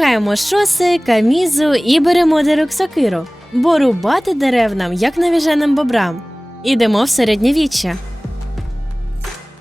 Одягаємо шоси, камізу і беремо до рук сокиру, бо рубати дерев нам, як навіженим бобрам. Ідемо в середньовіччя.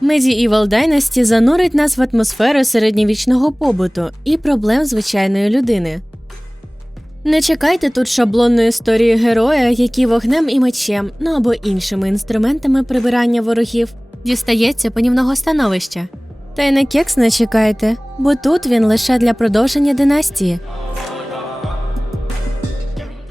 Medieval Dynasty занурить нас в атмосферу середньовічного побуту і проблем звичайної людини. Не чекайте тут шаблонної історії героя, який вогнем і мечем, ну або іншими інструментами прибирання ворогів дістається панівного становища. Та й на кекс не чекайте, бо тут він лише для продовження династії.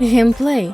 Геймплей.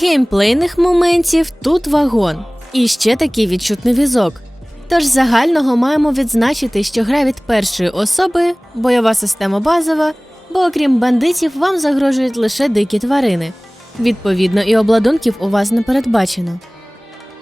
Геймплейних моментів тут вагон. І ще такий відчутний візок. Тож загального маємо відзначити, що гра від першої особи, бойова система базова, бо окрім бандитів вам загрожують лише дикі тварини. Відповідно, і обладунків у вас не передбачено.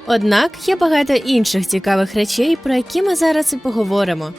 Однак є багато інших цікавих речей, про які ми зараз і поговоримо.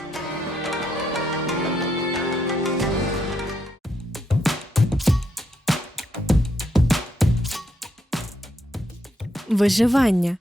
Виживання.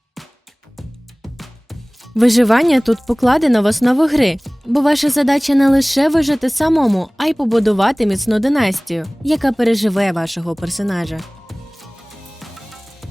Виживання тут покладено в основу гри, бо ваша задача не лише вижити самому, а й побудувати міцну династію, яка переживе вашого персонажа.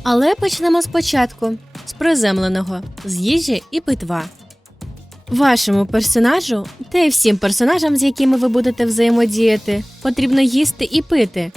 Але почнемо спочатку з приземленого, з їжі і питва. Вашому персонажу, та й всім персонажам, з якими ви будете взаємодіяти, потрібно їсти і пити.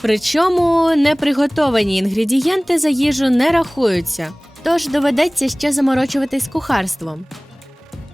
Причому неприготовані інгредієнти за їжу не рахуються, тож доведеться ще заморочуватись кухарством.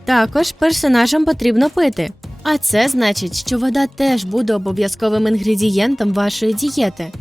Також персонажам потрібно пити, а це значить, що вода теж буде обов'язковим інгредієнтом вашої дієти.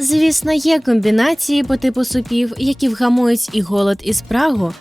Звісно, є комбінації по типу супів, які вгамують і голод, і спрагу,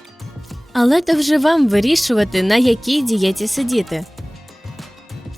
але то вже вам вирішувати, на якій дієті сидіти.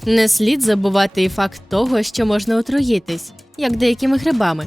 Не слід забувати і факт того, що можна отруїтись, як деякими грибами.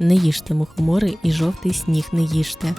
Не їжте мухомори і жовтий сніг не їжте.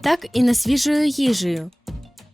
Так і не свіжою їжею.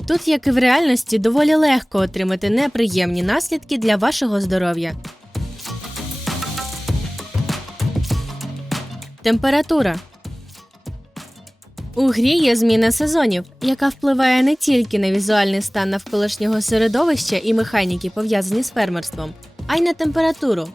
Тут, як і в реальності, доволі легко отримати неприємні наслідки для вашого здоров'я. Температура. У грі є зміна сезонів, яка впливає не тільки на візуальний стан навколишнього середовища і механіки, пов'язані з фермерством, а й на температуру.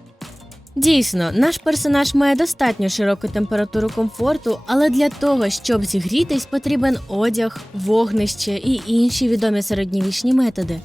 Дійсно, наш персонаж має достатньо широку температуру комфорту, але для того, щоб зігрітись, потрібен одяг, вогнище і інші відомі середньовічні методи.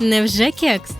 Невже кекс?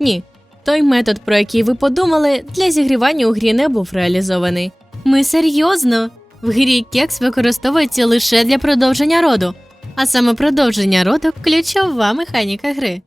Ні. Той метод, про який ви подумали, для зігрівання у грі не був реалізований. Ми серйозно. В грі кекс використовується лише для продовження роду, а саме продовження роду ключова механіка гри.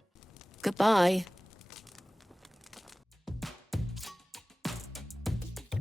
Goodbye.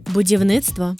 Будівництво.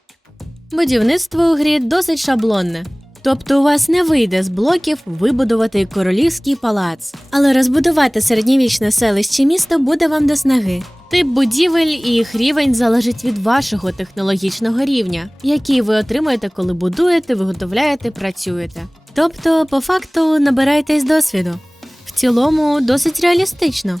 Будівництво у грі досить шаблонне. Тобто у вас не вийде з блоків вибудувати королівський палац. Але розбудувати середньовічне селище місто буде вам до снаги. Тип будівель і їх рівень залежить від вашого технологічного рівня, який ви отримуєте, коли будуєте, виготовляєте, працюєте. Тобто, по факту, набираєтесь досвіду. В цілому досить реалістично.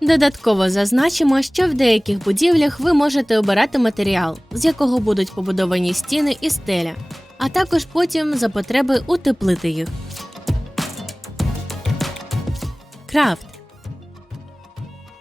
Додатково зазначимо, що в деяких будівлях ви можете обирати матеріал, з якого будуть побудовані стіни і стеля, а також потім за потреби утеплити їх. Крафт.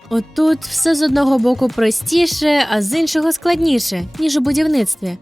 Отут все з одного боку простіше, а з іншого складніше, ніж у будівництві.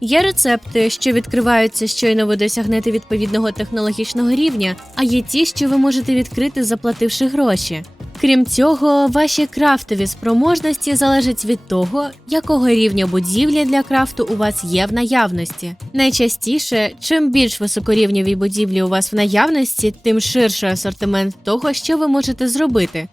Є рецепти, що відкриваються щойно ви досягнете відповідного технологічного рівня, а є ті, що ви можете відкрити, заплативши гроші. Крім цього, ваші крафтові спроможності залежать від того, якого рівня будівлі для крафту у вас є в наявності. Найчастіше, чим більш високорівневі будівлі у вас в наявності, тим ширший асортимент того, що ви можете зробити.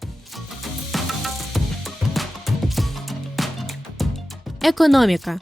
Економіка.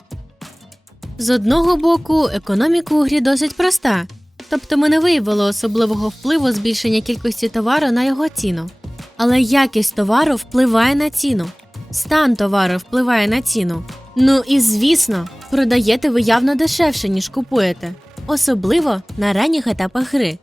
З одного боку, економіка у грі досить проста, тобто ми не виявили особливого впливу збільшення кількості товару на його ціну. Але якість товару впливає на ціну, стан товару впливає на ціну. Ну і звісно, продаєте ви явно дешевше, ніж купуєте, особливо на ранніх етапах гри.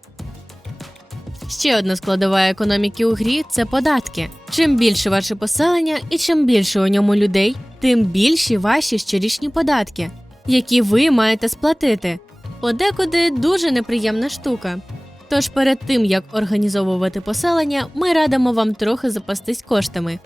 Ще одна складова економіки у грі це податки. Чим більше ваше поселення і чим більше у ньому людей, тим більші ваші щорічні податки, які ви маєте сплатити. подекуди дуже неприємна штука. Тож перед тим як організовувати поселення, ми радимо вам трохи запастись коштами.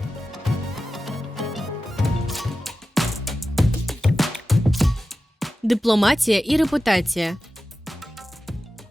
Дипломатія і репутація.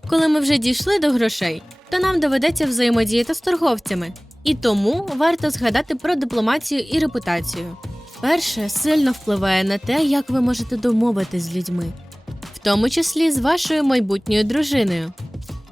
Коли ми вже дійшли до грошей, то нам доведеться взаємодіяти з торговцями. І тому варто згадати про дипломатію і репутацію. Перше сильно впливає на те, як ви можете домовитись з людьми, в тому числі з вашою майбутньою дружиною.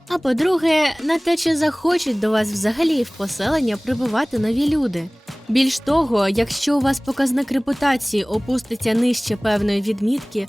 А по-друге, на те, чи захочуть до вас взагалі в поселення прибувати нові люди. Більш того, якщо у вас показник репутації опуститься нижче певної відмітки,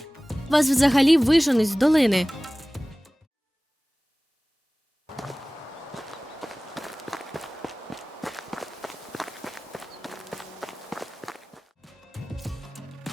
вас взагалі виженуть з долини.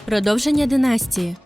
Продовження династії.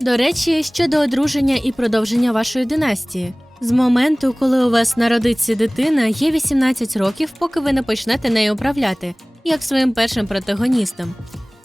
До речі, щодо одруження і продовження вашої династії. З моменту, коли у вас народиться дитина, є 18 років, поки ви не почнете нею управляти, як своїм першим протагоністом.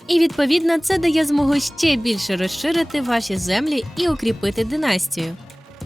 І відповідно це дає змогу ще більше розширити ваші землі і укріпити династію.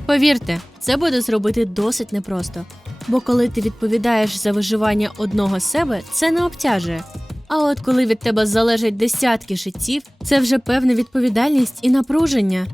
Повірте, це буде зробити досить непросто, бо коли ти відповідаєш за виживання одного себе, це не обтяжує. А от коли від тебе залежать десятки життів, це вже певна відповідальність і напруження.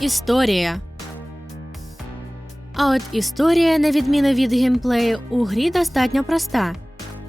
Історія. А от історія, на відміну від геймплею, у грі достатньо проста.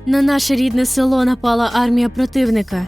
На наше рідне село напала армія противника.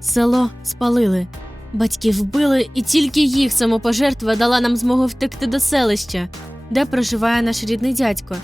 Село спалили. Батьків вбили, і тільки їх самопожертва дала нам змогу втекти до селища, де проживає наш рідний дядько.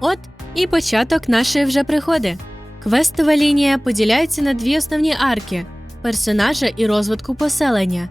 От і початок нашої вже пригоди. Квестова лінія поділяється на дві основні арки персонажа і розвитку поселення.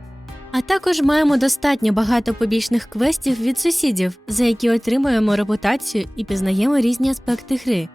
А також маємо достатньо багато побічних квестів від сусідів, за які отримуємо репутацію і пізнаємо різні аспекти гри.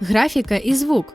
Графіка і звук.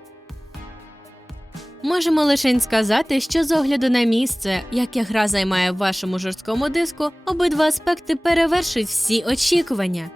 Можемо лише сказати, що з огляду на місце, яке гра займає в вашому жорсткому диску, обидва аспекти перевершують всі очікування.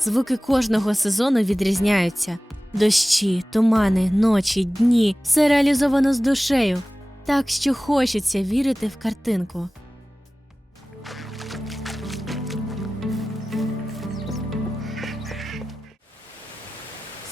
Звуки кожного сезону відрізняються: дощі, тумани, ночі, дні все реалізовано з душею, так що хочеться вірити в картинку.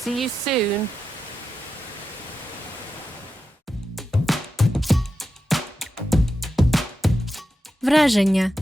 See you soon. Враження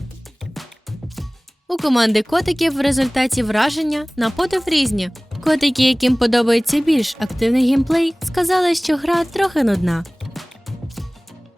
у команди котиків в результаті враження на подив різні. Котики, яким подобається більш активний геймплей, сказали, що гра трохи нудна.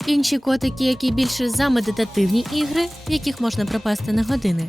Інші котики, які більше за медитативні ігри, в яких можна пропасти на години,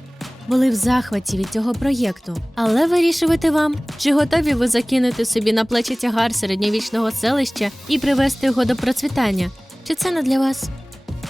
були в захваті від цього проєкту. Але вирішувати вам, чи готові ви закинути собі на плечі тягар середньовічного селища і привести його до процвітання, чи це не для вас?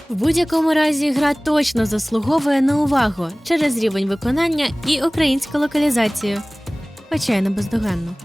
В будь-якому разі гра точно заслуговує на увагу через рівень виконання і українську локалізацію. Хоча бездоганно.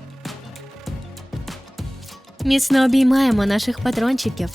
Міцно обіймаємо наших патрончиків.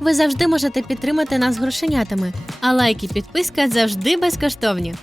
Ви завжди можете підтримати нас грошенятами, а лайк і підписка завжди безкоштовні.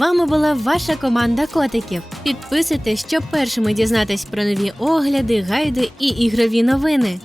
Вами була ваша команда котиків. Підписуйтесь, щоб першими дізнатись про нові огляди, гайди і ігрові новини.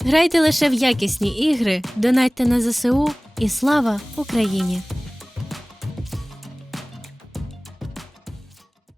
Грайте лише в якісні ігри, донатьте на ЗСУ і слава Україні!